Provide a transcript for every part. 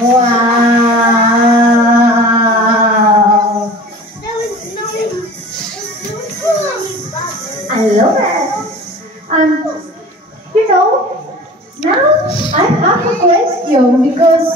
Wow. I love it. Um, you know, now I have a question because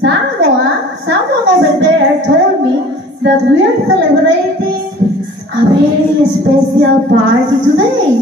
someone, someone over there told me that we are celebrating a very special party today.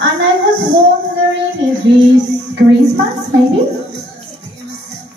And I was wondering if it's Christmas, maybe?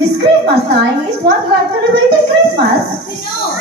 It's Christmas time. It's what we are celebrating Christmas. No,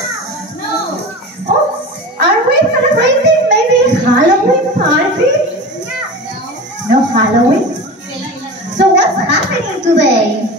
no, Oh, are we celebrating maybe Halloween party? no. No Halloween? So what's happening today?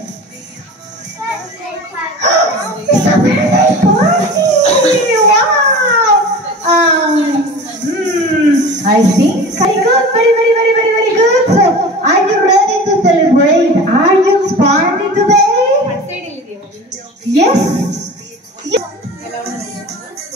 it's a birthday party! Wow! Um, hmm, I think very good,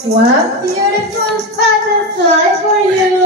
One beautiful butterfly for you!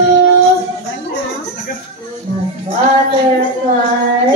Butterfly.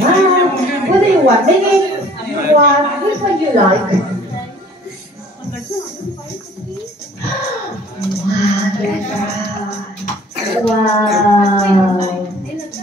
Ah, what do you want? Maybe what? Which one you like? Wow, wow,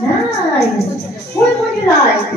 nice. What would you like?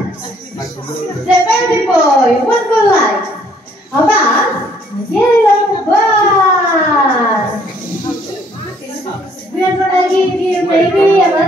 The baby boy. What would you like? A bus?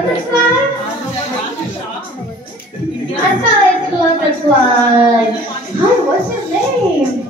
Maybe a butterfly. A nice butterfly. Hi, what's your name?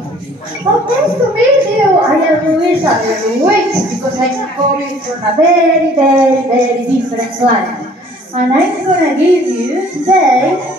Oh, nice to meet you. I am Luis. I am Luis because I'm coming from a very, very, very different planet. And I'm gonna give you today